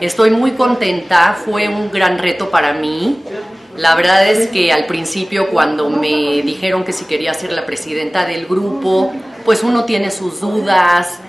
Estoy muy contenta, fue un gran reto para mí. La verdad es que al principio cuando me dijeron que si quería ser la presidenta del grupo, pues uno tiene sus dudas,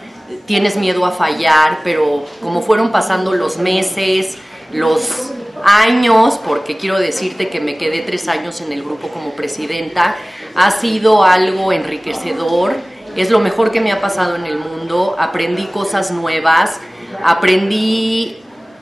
tienes miedo a fallar, pero como fueron pasando los meses, los años, porque quiero decirte que me quedé tres años en el grupo como presidenta, ha sido algo enriquecedor, es lo mejor que me ha pasado en el mundo, aprendí cosas nuevas, aprendí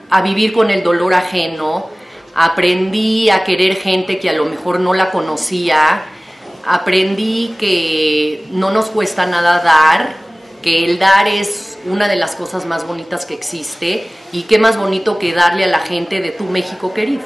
a vivir con el dolor ajeno, aprendí a querer gente que a lo mejor no la conocía, aprendí que no nos cuesta nada dar, que el dar es una de las cosas más bonitas que existe y qué más bonito que darle a la gente de tu México querido.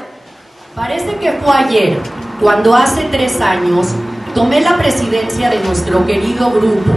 Parece que fue ayer, cuando hace tres años tomé la presidencia de nuestro querido grupo,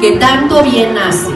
que tanto bien hace.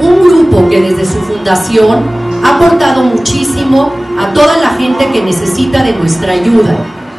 Un grupo que desde su fundación ha aportado muchísimo a toda la gente que necesita de nuestra ayuda.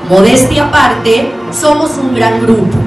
Modestia aparte, somos un gran grupo.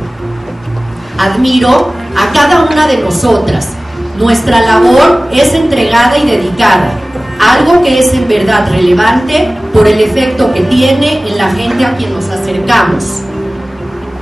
Admiro a cada una de nosotras. Nuestra labor es entregada y dedicada, algo que es en verdad relevante por el efecto que tiene en la gente a quien nos acercamos.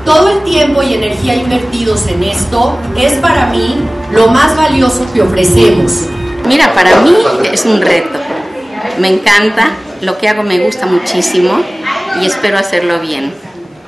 Todo el tiempo y energía invertidos en esto es para mí lo más valioso que ofrecemos. Mira, para mí es un reto. Me encanta, lo que hago me gusta muchísimo y espero hacerlo bien.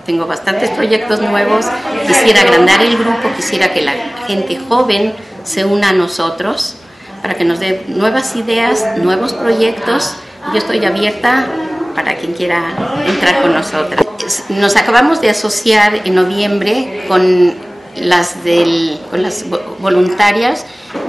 Tengo bastantes proyectos nuevos, quisiera agrandar el grupo, quisiera que la gente joven se una a nosotros para que nos dé nuevas ideas, nuevos proyectos. Yo estoy abierta para quien quiera entrar con nosotras. Nos acabamos de asociar en noviembre con las, del, con las voluntarias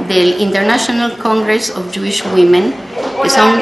del International Congress of Jewish Women, que son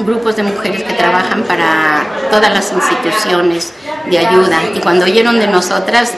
grupos de mujeres que trabajan para todas las instituciones de ayuda. Y cuando oyeron de nosotras,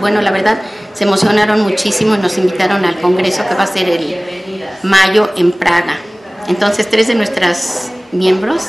bueno, la verdad, se emocionaron muchísimo y nos invitaron al congreso que va a ser el mayo en Praga. Entonces, tres de nuestras miembros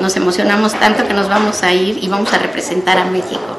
nos emocionamos tanto que nos vamos a ir y vamos a representar a México.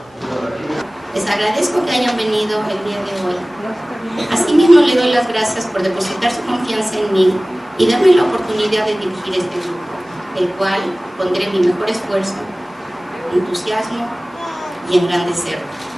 Les agradezco que hayan venido el día de hoy. Asimismo, le doy las gracias por depositar su confianza en mí y darme la oportunidad de dirigir este grupo, el cual pondré mi mejor esfuerzo, entusiasmo y engrandecerlo.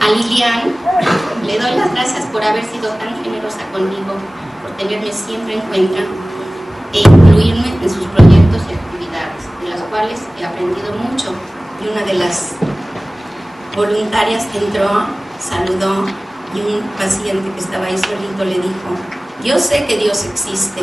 A Lilian le doy las gracias por haber sido tan generosa conmigo, por tenerme siempre en cuenta e incluirme en sus proyectos y actividades, de las cuales he aprendido mucho. Y una de las voluntarias entró, saludó y un paciente que estaba ahí solito le dijo, yo sé que Dios existe,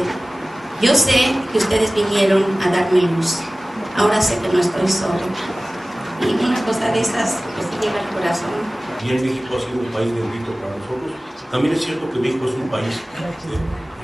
yo sé que ustedes vinieron a darme luz, ahora sé que no estoy solo. Y una cosa de esas pues llega al corazón. Bien, México ha sido un país bendito para nosotros. También es cierto que México es un país que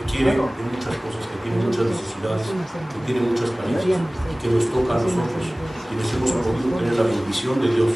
requiere de muchas cosas, que tiene muchas necesidades, que tiene muchas carencias y que nos toca a nosotros, quienes hemos podido tener la bendición de Dios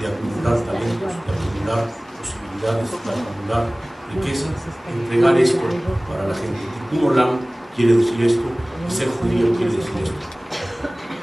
de acumular talentos, de acumular posibilidades, de acumular riqueza, entregar esto para la gente. Tikkun Olam quiere decir esto, y ser judío quiere decir esto.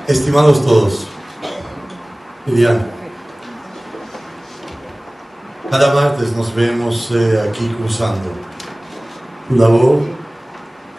Estimados todos, Liliana, cada martes nos vemos eh, aquí cruzando. Tu labor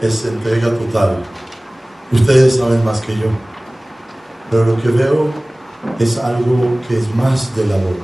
es entrega total. Ustedes saben más que yo, pero lo que veo es algo que es más de labor.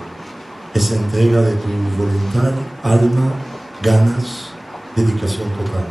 Es entrega de tu voluntad, alma, ganas, dedicación total.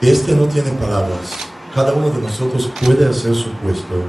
Este no tiene palabras. Cada uno de nosotros puede hacer su puesto,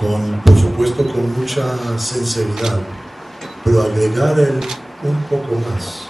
con, por supuesto con mucha sinceridad, pero agregar el un poco más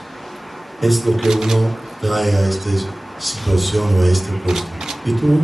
es lo que uno trae a esta situación o a este puesto. Y tú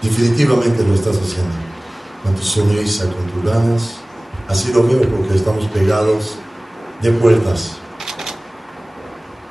definitivamente lo estás haciendo, con tu sonrisa, con tus ganas. Así lo veo porque estamos pegados de puertas.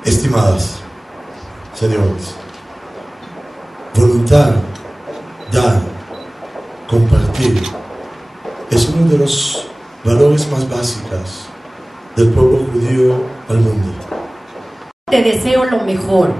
Estimadas, señores, voluntad, dar, compartir, es uno de los valores más básicos del pueblo judío al mundo. Te deseo lo mejor.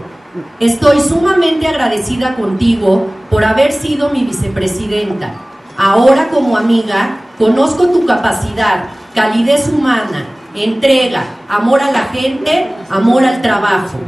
Estoy sumamente agradecida contigo por haber sido mi vicepresidenta. Ahora como amiga, conozco tu capacidad, calidez humana, entrega, amor a la gente, amor al trabajo.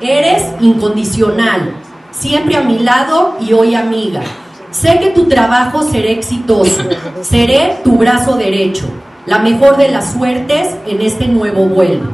Eres incondicional, siempre a mi lado y hoy amiga. Sé que tu trabajo será exitoso, seré tu brazo derecho, la mejor de las suertes en este nuevo vuelo.